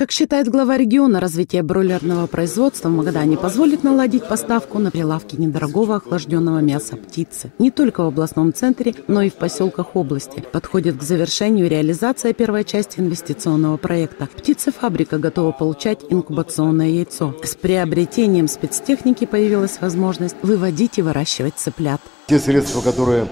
Как считает глава региона, развитие бройлерного производства в Магадане позволит наладить поставку на прилавки недорогого охлажденного мяса птицы. Не только в областном центре, но и в поселках области. Подходит к завершению реализация первой части инвестиционного проекта. Птицефабрика готова получать инкубационное яйцо. С приобретением спецтехники появилась возможность выводить и выращивать цыплят. Те средства, которые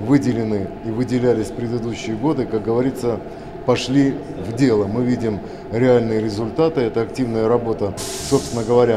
выделены и выделялись в предыдущие годы, как говорится, пошли в дело. Мы видим реальные результаты. Это активная работа, собственно говоря,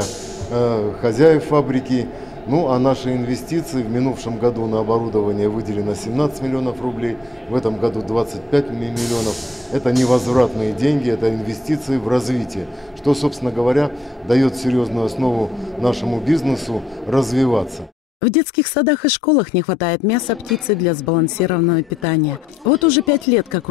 э, хозяев фабрики. Ну а наши инвестиции в минувшем году на оборудование выделено 17 миллионов рублей, в этом году 25 миллионов. Это невозвратные деньги, это инвестиции в развитие, что, собственно говоря, дает серьезную основу нашему бизнесу развиваться. В детских садах и школах не хватает мяса птицы для сбалансированного питания. Вот уже пять лет, как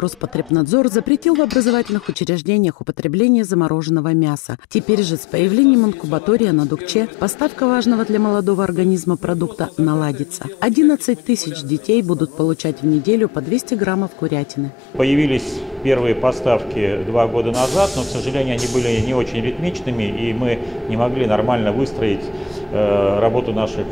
Роспотребнадзор запретил в образовательных учреждениях употребление замороженного мяса. Теперь же с появлением инкубатория на Дукче поставка важного для молодого организма продукта наладится. 11 тысяч детей будут получать в неделю по 200 граммов курятины. Появились первые поставки два года назад, но, к сожалению, они были не очень ритмичными, и мы не могли нормально выстроить работу наших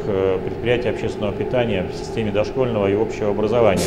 э, предприятий общественного питания в системе дошкольного и общего образования.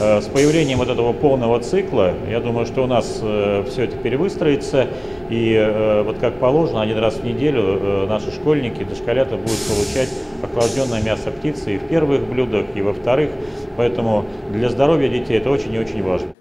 Э, с появлением вот этого полного цикла, я думаю, что у нас все это перевыстроится, и вот как положено, один раз в неделю наши школьники, дошколята будут получать охлажденное мясо птицы и в первых блюдах, и во вторых, поэтому для здоровья детей это очень и очень важно.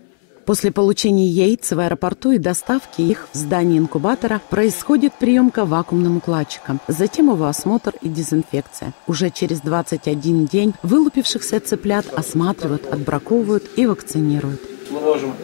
После получения яиц в аэропорту и доставки их в здании инкубатора происходит приемка вакуумным укладчиком, затем его осмотр и дезинфекция. Уже через 21 день вылупившихся цыплят осматривают, отбраковывают и вакцинируют. Мы можем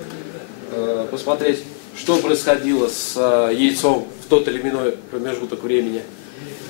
э, посмотреть, что происходило с э, яйцом в тот или иной промежуток времени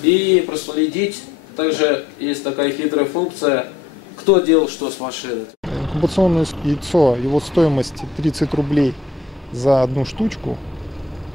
и проследить. Также есть такая хитрая функция, кто делал что с машиной. Инкубационное яйцо, его стоимость 30 рублей за одну штучку,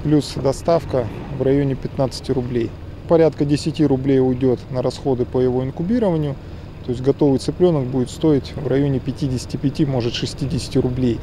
плюс доставка в районе 15 рублей. Порядка 10 рублей уйдет на расходы по его инкубированию, то есть готовый цыпленок будет стоить в районе 55, может 60 рублей.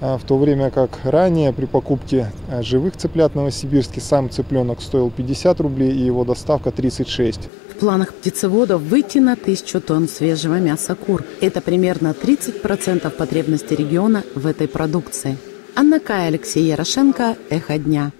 А в то время как ранее при покупке а, живых цыплят новосибирске сам цыпленок стоил 50 рублей и его доставка 36. В планах птицеводов выйти на тысячу тонн свежего мяса кур. Это примерно 30% потребности региона в этой продукции. Анна Кай, Алексей Ярошенко, Эхо дня.